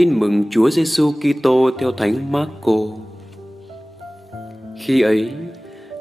Tin mừng Chúa Giêsu Kitô theo Thánh Marco. Khi ấy,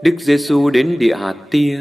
Đức Giêsu đến địa hạt tia,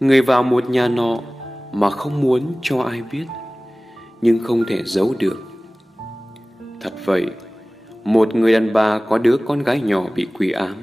người vào một nhà nọ mà không muốn cho ai biết, nhưng không thể giấu được. Thật vậy, một người đàn bà có đứa con gái nhỏ bị quỷ ám,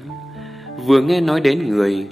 vừa nghe nói đến người,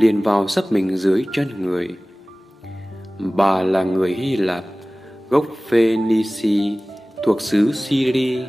liền vào sắp mình dưới chân người. Bà là người Hy Lạp, gốc Phoenici thuộc xứ Syri.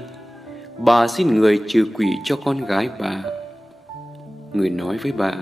Bà xin người trừ quỷ cho con gái bà. Người nói với bà,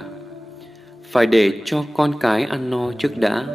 phải để cho con cái ăn no trước đã,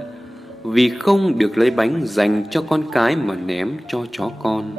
vì không được lấy bánh dành cho con cái mà ném cho chó con.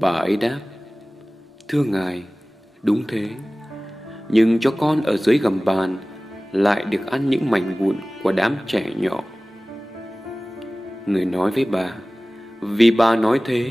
Bà ấy đáp, thưa ngài, đúng thế, nhưng cho con ở dưới gầm bàn lại được ăn những mảnh vụn của đám trẻ nhỏ. Người nói với bà, vì bà nói thế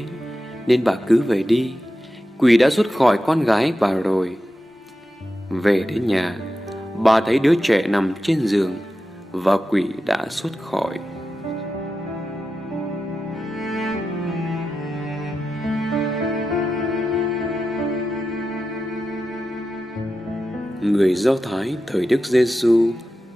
Nên bà cứ về đi. Quỷ đã rút khỏi con gái bà rồi. Về đến nhà Bà thấy đứa trẻ nằm trên giường Và quỷ đã xuất khỏi. Người Do Thái thời Đức Giêsu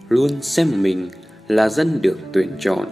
luôn xem mình là dân được tuyển chọn.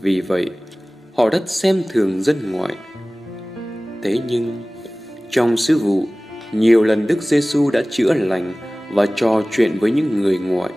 Vì vậy, họ rất xem thường dân ngoại. Thế nhưng, trong sứ vụ, nhiều lần Đức Giêsu đã chữa lành và trò chuyện với những người ngoại,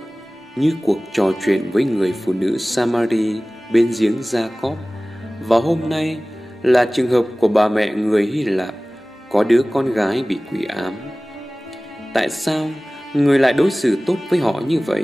như cuộc trò chuyện với người phụ nữ Samari bên giếng Gia-cóp và hôm nay là trường hợp của bà mẹ người Hy Lạp có đứa con gái bị quỷ ám. Tại sao người lại đối xử tốt với họ như vậy?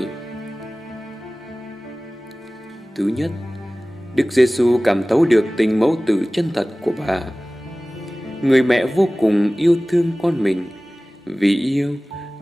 Thứ nhất, Đức Giêsu cảm thấu được tình mẫu tử chân thật của bà. Người mẹ vô cùng yêu thương con mình, vì yêu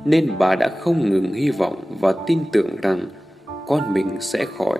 nên bà đã không ngừng hy vọng và tin tưởng rằng con mình sẽ khỏi.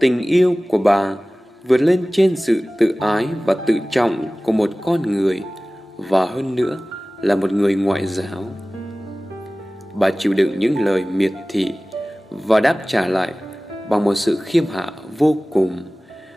Tình yêu của bà vượt lên trên sự tự ái và tự trọng của một con người và hơn nữa là một người ngoại giáo. Bà chịu đựng những lời miệt thị và đáp trả lại bằng một sự khiêm hạ vô cùng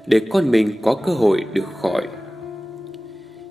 để con mình có cơ hội được khỏi.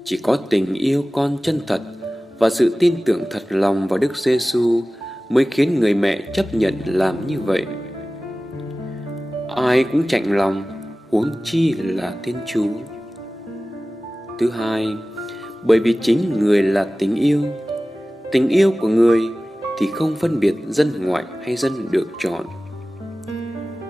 Chỉ có tình yêu con chân thật và sự tin tưởng thật lòng vào Đức Giêsu mới khiến người mẹ chấp nhận làm như vậy. Ai cũng chạnh lòng, huống chi là Thiên Chúa. Thứ hai, bởi vì chính người là tình yêu. Tình yêu của người thì không phân biệt dân ngoại hay dân được chọn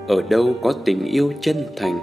ở đâu có tình yêu chân thành,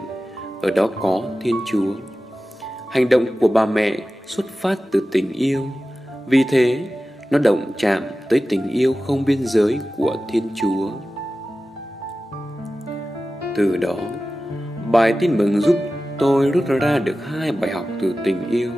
ở đó có thiên chúa. Hành động của bà mẹ xuất phát từ tình yêu, vì thế nó động chạm tới tình yêu không biên giới của thiên chúa. Từ đó, bài tin mừng giúp tôi rút ra được hai bài học từ tình yêu.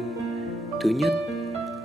Thứ nhất,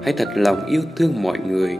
hãy thật lòng yêu thương mọi người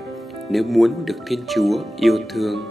nếu muốn được thiên chúa yêu thương.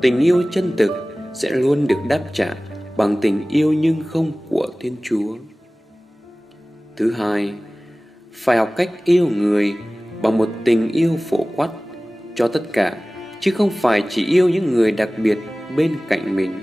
Tình yêu chân thực sẽ luôn được đáp trả bằng tình yêu nhưng không của Thiên Chúa. Thứ hai, phải học cách yêu người bằng một tình yêu phổ quát cho tất cả, chứ không phải chỉ yêu những người đặc biệt bên cạnh mình,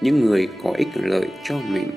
những người có ích lợi cho mình.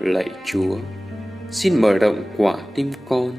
Lạy Chúa, xin mở rộng quả tim con,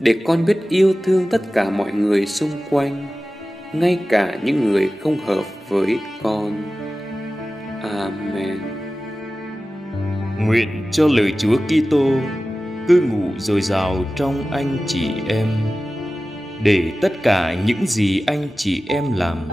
để con biết yêu thương tất cả mọi người xung quanh ngay cả những người không hợp với con. Amen. Nguyện cho lời Chúa Kitô cư ngụ dồi dào trong anh chị em, để tất cả những gì anh chị em làm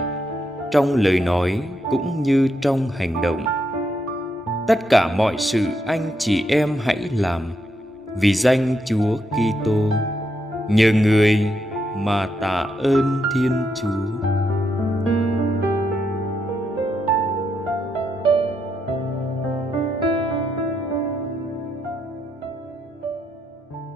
trong lời nói cũng như trong hành động tất cả mọi sự anh chị em hãy làm vì danh Chúa Kitô nhờ người mà tạ ơn Thiên Chúa.